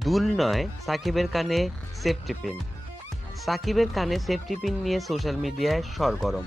দুল নয়, সাকিবের কানে সেফটি পিন সাকিবের কানে সেফটি পিন নিয়ে সোশ্যাল মিডিয়ায় সরগরম।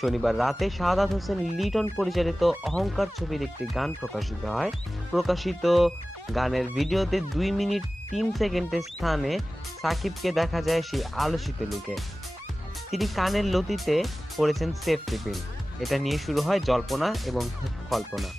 শনিবার রাতে শাহাদাত হোসেন লিটন পরিচালিত অহংকার ছবির একটি গান প্রকাশিত হয়। প্রকাশিত গানের ভিডিওতে দুই মিনিট তিন সেকেন্ডের স্থানে সাকিবকে দেখা যায় সেই আলোচিত লুকে। তিনি কানের লতিতে পড়েছেন সেফটি পিন এটা নিয়ে শুরু হয় জল্পনা এবং কল্পনা।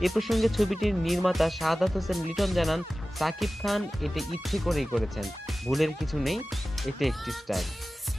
এ প্রসঙ্গে ছবিটির নির্মাতা শাহাদাত হোসেন লিটন জানান, সাকিব খান এটি ইচ্ছে করেই করেছেন। ভুলের কিছু নেই এটা একটি স্টাইল।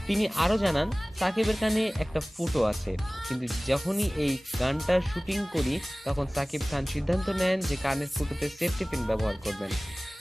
তিনি আরও জানান, সাকিবের কানে একটা ফুটো আছে, কিন্তু যখনই এই গানটার শুটিং করি, তখন সাকিব খান সিদ্ধান্ত নেন যে কানের ফুটোতে সেফটি পিন ব্যবহার করবেন।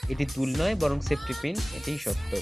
এটি তুল নয়, বরং সেফটি পিন, এটাই সত্য।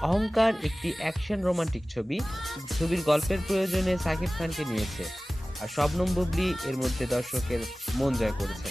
অহংকার একটি অ্যাকশন রোমান্টিক ছবি। ছবির গল্পের প্রয়োজনে সাকিব খানকে নিয়েছে। আর শবনম বুবলি এর মধ্যে দর্শকের মন জয় করেছে।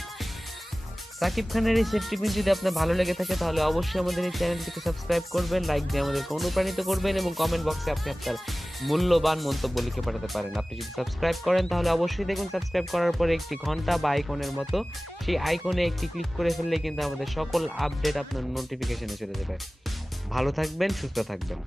সাকিব খানের এই সেফটি পিন যদি আপনার ভালো লেগে থাকে, তাহলে অবশ্যই আমাদের এই চ্যানেলটিকে সাবস্ক্রাইব করবেন লাইক দিয়ে আমাদেরকে অনুপ্রাণিত করবেন এবং কমেন্ট বক্সে আপনি আপনার মূল্যবান মন্তব্য লিখে পাঠাতে পারেন। আপনি যদি সাবস্ক্রাইব করেন, তাহলে অবশ্যই দেখুন সাবস্ক্রাইব করার পরে একটি ঘণ্টা বা আইকনের মতো সেই আইকনে একটি ক্লিক করে ফেললে কিন্তু আমাদের সকল আপডেট আপনার নোটিফিকেশনে চলে যাবে। ভালো থাকবেন, সুস্থ থাকবেন।